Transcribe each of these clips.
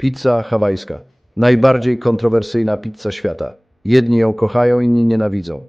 Pizza hawajska. Najbardziej kontrowersyjna pizza świata. Jedni ją kochają, inni nienawidzą.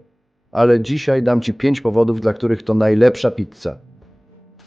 Ale dzisiaj dam Ci pięć powodów, dla których to najlepsza pizza.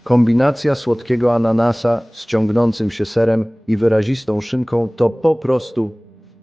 Kombinacja słodkiego ananasa z ciągnącym się serem i wyrazistą szynką to po prostu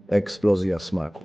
eksplozja smaku.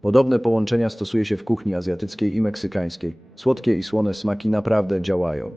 Podobne połączenia stosuje się w kuchni azjatyckiej i meksykańskiej. Słodkie i słone smaki naprawdę działają.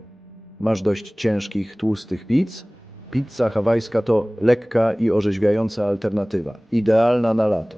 Masz dość ciężkich, tłustych pizz? Pizza hawajska to lekka i orzeźwiająca alternatywa, idealna na lato.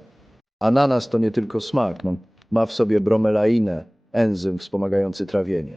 Ananas to nie tylko smak, no, ma w sobie bromelainę, enzym wspomagający trawienie.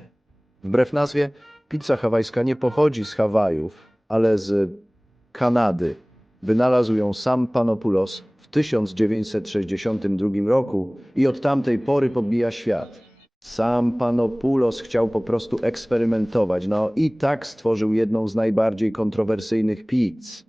Wbrew nazwie, pizza hawajska nie pochodzi z Hawajów, ale z Kanady. Wynalazł ją sam Panopoulos w 1962 roku i od tamtej pory podbija świat. Sam Panopoulos chciał po prostu eksperymentować, no i tak stworzył jedną z najbardziej kontrowersyjnych pizz.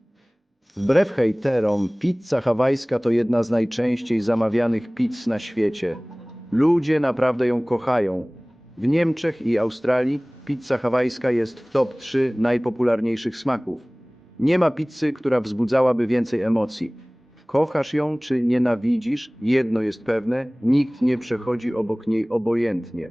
Wbrew hejterom, pizza hawajska to jedna z najczęściej zamawianych pizz na świecie. Ludzie naprawdę ją kochają. W Niemczech i Australii pizza hawajska jest w top 3 najpopularniejszych smaków. Nie ma pizzy, która wzbudzałaby więcej emocji. Kochasz ją czy nienawidzisz, jedno jest pewne, nikt nie przechodzi obok niej obojętnie.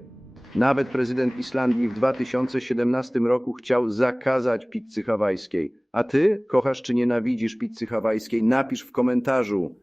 Nawet prezydent Islandii w 2017 roku chciał zakazać pizzy hawajskiej. A ty kochasz czy nienawidzisz pizzy hawajskiej? Napisz w komentarzu.